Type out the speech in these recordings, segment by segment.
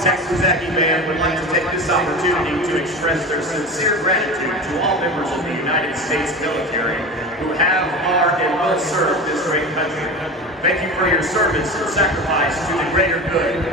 Texas Aggie Band would like to take this opportunity to express their sincere gratitude to all members of the United States military who have, are, and will serve this great country. Thank you for your service and sacrifice to the greater good.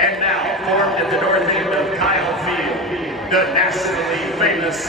And now, formed at the north end of Kyle Field, the nationally famous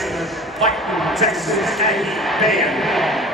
Fighting Texas Aggie Band.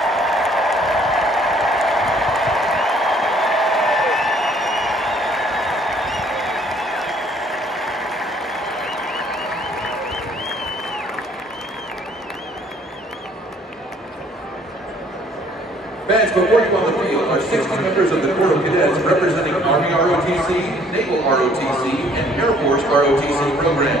And Air Force ROTC program.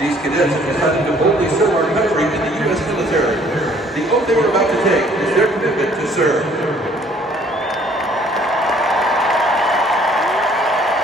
These cadets decided to boldly serve our country in the U.S. military. The oath they are about to take is their commitment to serve.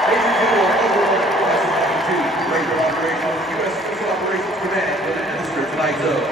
Major General Edward Class of 92, Director of Operations, U.S. Special Operations Command, will administer tonight's oath.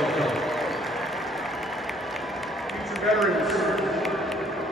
Future veterans,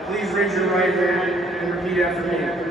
please raise your right hand and repeat after me.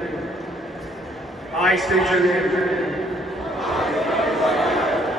I state your name.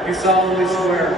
You solemnly swear.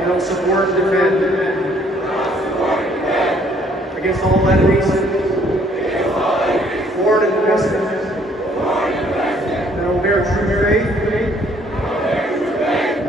You will support and defend. Against all enemies. Foreign and domestic. That will bear true faith.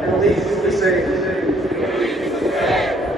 Allegiance to the same.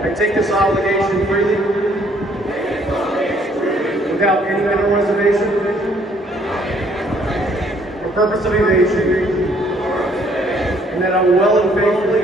I take this obligation freely. Without any mental reservation. Purpose of evasion. And that I will well and faithfully.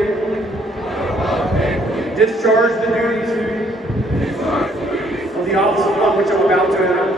Discharge the duties. Of the office upon which I'm about to enter.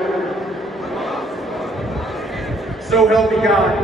So help me God.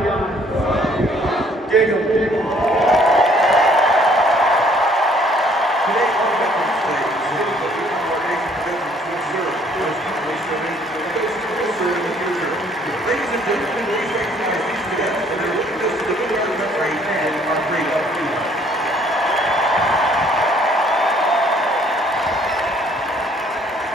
Dig 'em. Today, our Veterans Day is the of our nation's veterans who have served, those currently serving, and those who will serve in the future. Ladies and gentlemen, please recognize these cadets for their willingness to defend our country and our freedom.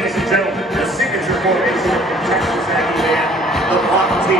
Ladies and gentlemen, the signature formation of the Texas Aggie Band, the Block T.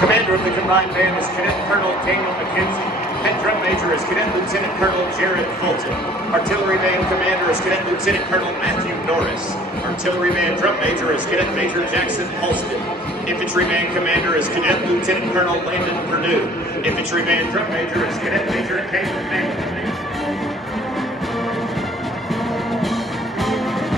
Commander of the combined band is Cadet Colonel Daniel McKenzie. Head drum major is Cadet Lieutenant Colonel Jared Fulton. Artillery band commander is Cadet Lieutenant Colonel Matthew Norris. Artillery band drum major is Cadet Major Jackson Halston. Infantry band commander is Cadet Lieutenant Colonel Landon Purdue. Infantry band drum major is Cadet Major Caleb Mann.